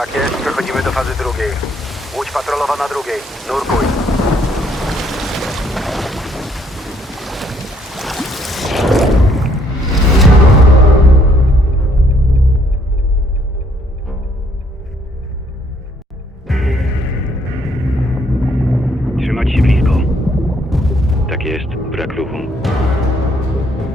Tak jest, przechodzimy do fazy drugiej. Łódź patrolowa na drugiej. Nurkuj.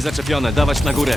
Zaczepione, dawać na górę.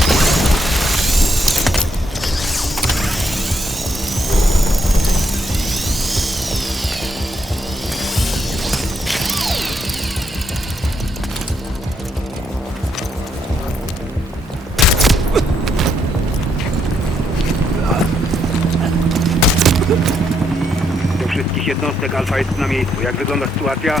Wszystkich jednostek Alfa jest na miejscu. Jak wygląda sytuacja?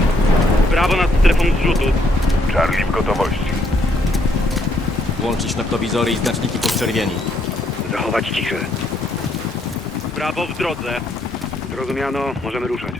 Brawo nad strefą zrzutu. Charlie w gotowości. Włączyć noktowizory i znaczniki podczerwieni. Zachować ciszę. Brawo w drodze. Zrozumiano, możemy ruszać.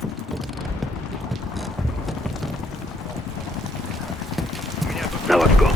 Załatw go.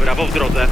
Brawo w drodze.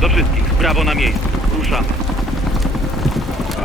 Do na miejscu. Ruszamy.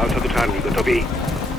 Alfa do Charlie, gotowi?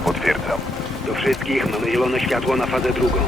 Potwierdzam. Do wszystkich mamy zielone światło na fazę drugą.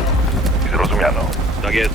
Zrozumiano. Tak jest.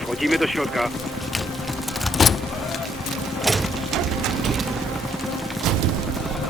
Wchodzimy do środka.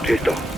Czysto.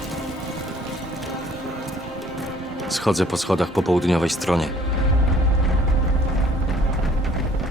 Schodzę po schodach po południowej stronie.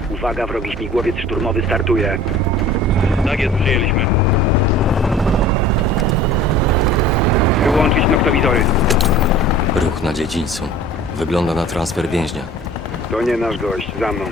Uwaga, wrogi śmigłowiec szturmowy startuje. Tak jest, przyjęliśmy. Wyłączyć noktowizory. Ruch na dziedzińcu. Wygląda na transfer więźnia. To nie nasz gość, za mną.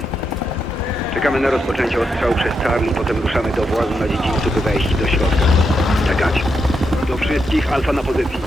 Czekamy na rozpoczęcie ostrzału przez Charlie, potem ruszamy do włazu na dziedzińcu, by wejść do środka. Czekać. Do wszystkich, alfa na pozycji.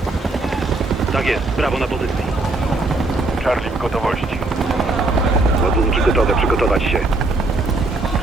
Tak jest, brawo na pozycji. Charlie w gotowości. Ładunki gotowe, przygotować się.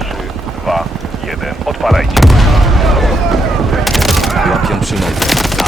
3, 2, 1. Odpalajcie. Łapią przynajmniej.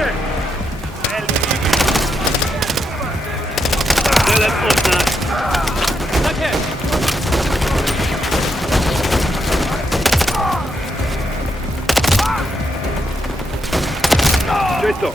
Celem. Tak jest! Czysto.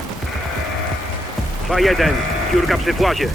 2-1, piórka przy włazie.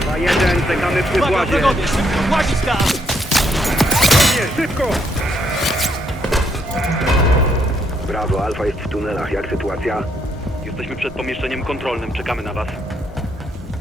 Dwa jeden, czekamy przy Uwaga, wrogowie! Szybko, włazić tam! Brawo, Alfa jest w tunelach. Jak sytuacja? Jesteśmy przed pomieszczeniem kontrolnym. Czekamy na was.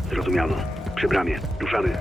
Zrozumiano. Przy bramie. Ruszamy.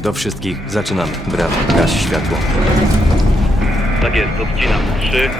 Do wszystkich zaczynamy. Brawo, gaś światło. Tak jest, odcinam. 3,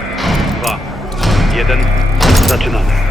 2, 1. Zaczynamy.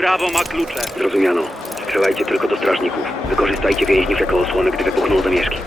Brawo ma klucze. Zrozumiano. Strzelajcie tylko do strażników. Wykorzystajcie więźniów jako osłonę, gdy wybuchną zamieszki.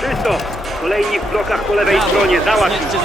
Czysto! Kolejni w blokach po lewej stronie, załatw ich.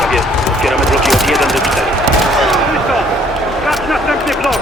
Tak jest. Otwieramy bloki od 1 do 4. Czysto! Sprawdź następny blok!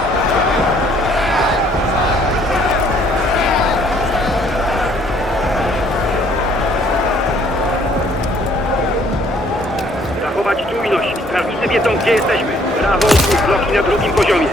Czujność. Strażnicy wiedzą, gdzie jesteśmy. Brawo, bloki na drugim poziomie.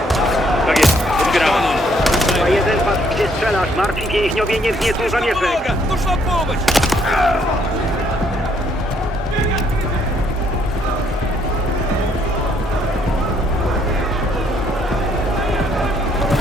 Tak jest, otwieramy. A jeden patrz, gdzie strzelasz. Martwi więźniowie nie wniecą zamieszek.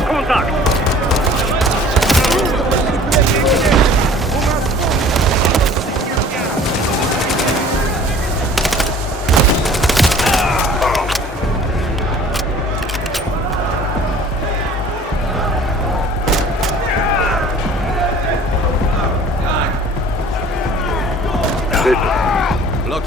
Kontakt!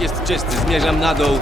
Jest czysty, zmierzam na dół.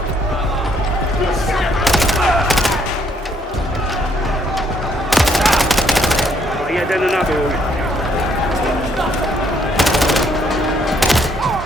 Jeden na dół.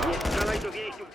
Nie strzelaj do więźniów.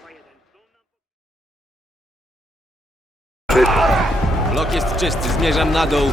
Blok jest czysty, zmierzam na dół.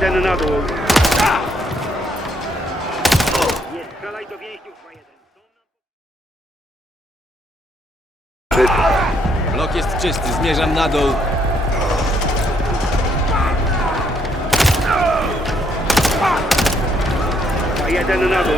Jeden na dół. Nie strzelaj do więźniów, jeden. Blok jest czysty, zmierzam na dół. Jeden na dół.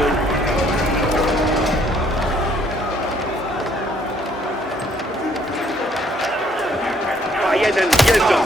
A jeden, wjeżdża.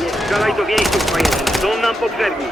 Nie strzelaj do więźniów, a jeden. Są nam potrzebni.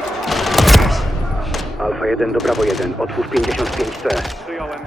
Alfa 1 do Bravo 1. Otwórz 55C. Przyjąłem.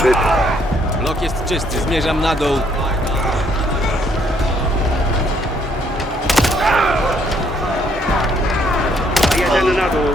Czysto. Blok jest czysty, zmierzam na dół. Jeden na dół.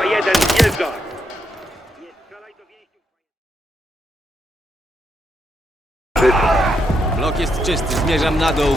A jeden, wjeżdża. Nie strzelaj do więźniów. Czysto. Blok jest czysty, zmierzam na dół.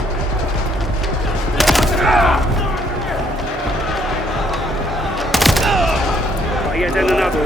Jeden na dół.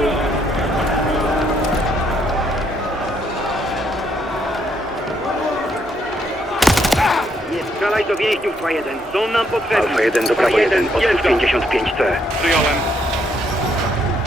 Nie strzelaj do więźniów, a jeden. Są nam potrzebni. Alfa 1 do Bravo 1. Otwórz wjeżdża. 55C. Przyjąłem.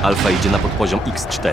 Alfa idzie na podpoziom X4.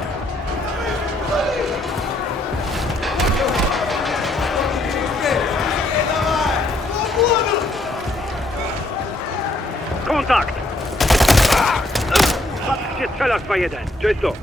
Kontakt! Patrz, strzelasz 2-1. Czysto.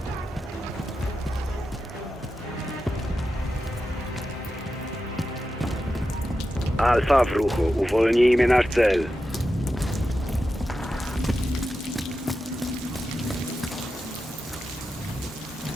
Alfa w ruchu. Uwolnijmy nasz cel.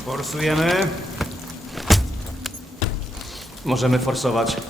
Forsujemy. Możemy forsować.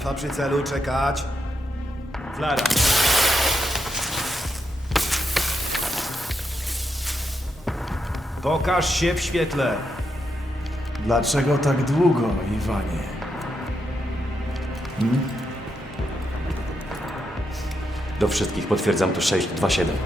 Alfa przy celu, czekać. Flara. Pokaż się w świetle. Dlaczego tak długo, Iwanie? Do wszystkich potwierdzam to 627.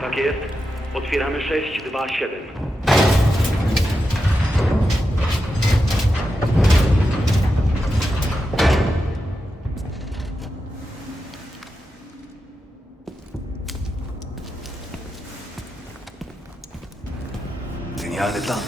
Tak jest. Otwieramy 6-2-7. Genialny plan.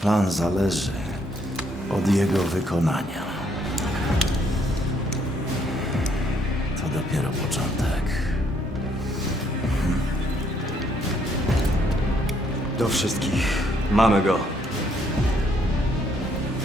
Plan zależy od jego wykonania. To dopiero początek. Do wszystkich. Mamy go.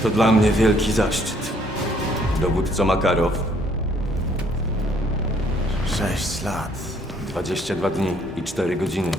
To dla mnie wielki zaszczyt. Dowódco Makarow, Sześć lat. 22 dni i 4 godziny.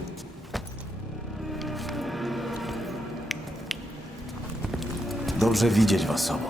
Dobrze widzieć was obu.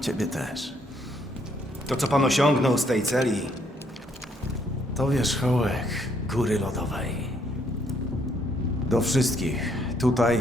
Ciebie też. To, co pan osiągnął z tej celi, To wierzchołek góry lodowej. Do wszystkich. Tutaj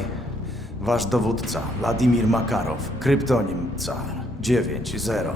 wasz dowódca, Władimir Makarow, kryptonim Car 9-0.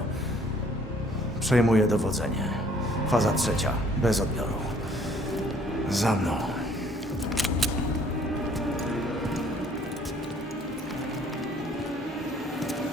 Przejmuje dowodzenie. Faza trzecia, bez odbioru. Za mną.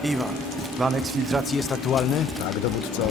Iwan, plan eksfiltracji jest aktualny? tak, dowódco.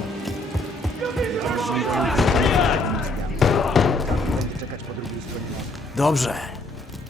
Dobrze.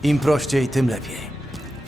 Im prościej, tym lepiej.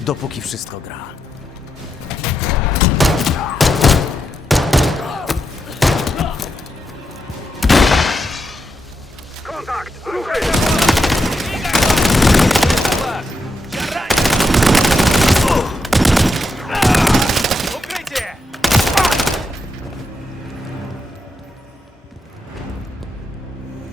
Dopóki wszystko gra.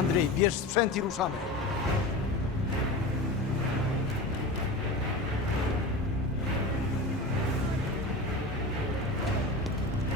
Andrzej, bierz sprzęt i ruszamy.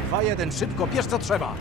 Dwa jeden, szybko, bierz co trzeba.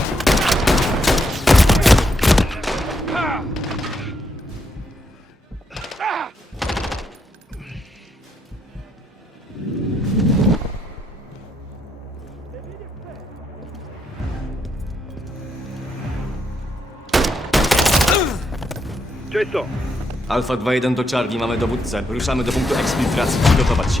Alfa 2-1 do Charlie, mamy dowódcę. Ruszamy do punktu eksfiltracji. Przygotować się.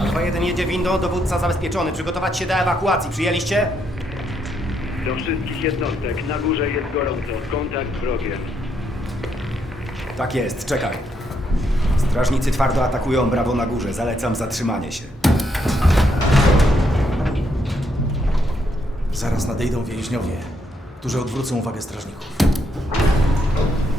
Alfa 1 jedzie windą, dowódca zabezpieczony. Przygotować się do ewakuacji. Przyjęliście? Do wszystkich jednostek. Na górze jest gorąco. Kontakt z wrogiem. Tak jest, czekaj. Strażnicy twardo atakują brawo na górze. Zalecam zatrzymanie się. Zaraz nadejdą więźniowie, którzy odwrócą uwagę strażników.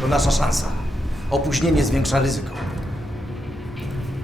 To nasza szansa. Opóźnienie zwiększa ryzyko.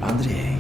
Andrzej,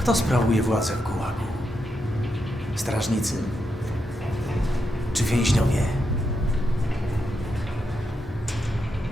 kto sprawuje władzę w Gułagu? Strażnicy? Czy więźniowie?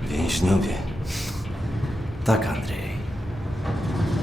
Więźniowie. Tak, Andrzej.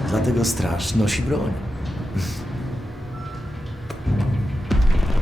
Dlatego straż nosi broń.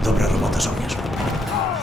Dobra robota, żołnierzu.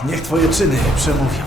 Niech twoje czyny przemówią.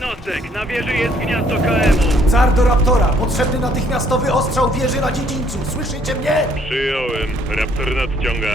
Do Na wieży jest gniazdo KM-u. Car do Raptora! Potrzebny natychmiastowy ostrzał wieży na dziedzińcu! Słyszycie mnie? Przyjąłem. Raptor nadciąga.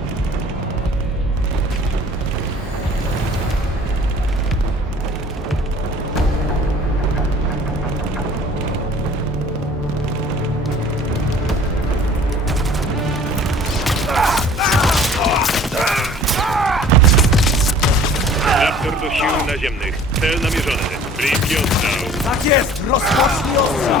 Do sił naziemnych. Cel namierzony. Bliski ostrzał. Tak jest! Rozpocznij ostrzał!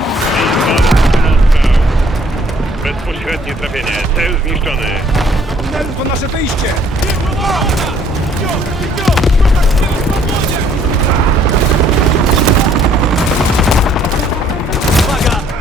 Ostrzał. Bezpośrednie trafienie. Cel zniszczony. Tunelu to nasze wyjście!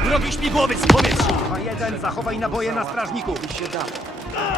Drogi śmigłowiec w powietrzu! A jeden, zachowaj naboje na strażników. się da.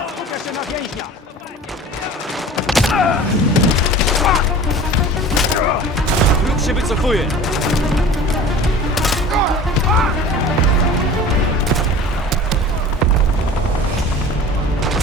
Skupia się na więźniach. Lub się wycofuje.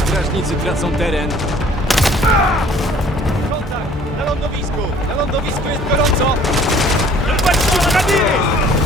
Strażnicy tracą teren. Kontakt! Na lądowisku! Na lądowisku jest gorąco! Patrzcie na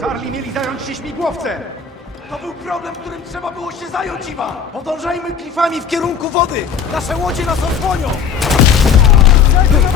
Charlie, mieli zająć się śmigłowcem! To był problem, którym trzeba było się zająć, Iwan! Podążajmy klifami w kierunku wody! Nasze łodzie nas osłonią! Zajdę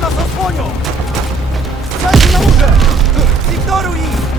nas osłonią! Zajdzie na górze! Ignoruj ich!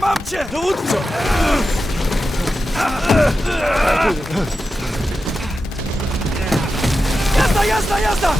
Mam cię! Dowódco! Jazda, jazda, jazda!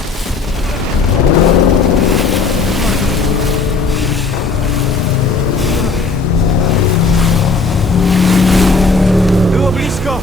Było blisko!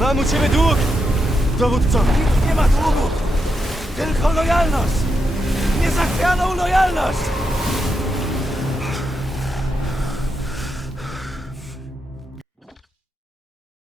Mam u ciebie dług! Dowódco! Nie ma długu! Tylko lojalność! Niezachwianą lojalność!